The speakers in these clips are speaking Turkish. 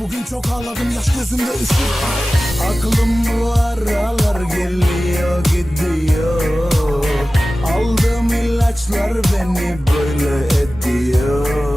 Bugün çok ağladım yaş gözümde ışık Aklım bu aralar geliyor gidiyor. Aldığım ilaçlar beni böyle ediyor.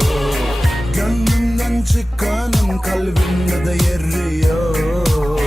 Gönlümden çıkanın kalbimde de yeri yok.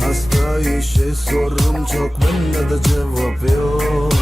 Hasta işe sorun çok bende de cevap yok.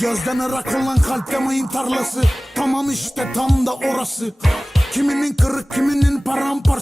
Gözden ırak olan kalpte mayın tarlası. Tamam işte tam da orası. Kiminin kırık kiminin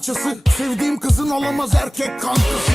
paramparçası Sevdiğim kızın olamaz erkek kankası.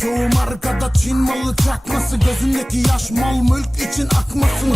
Çoğu markada Çin malı çakması. Gözündeki yaş mal mülk için akması.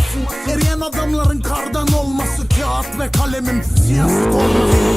Eriyen adamların kardan olması. Kağıt ve kalemim siyah olması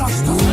Costas.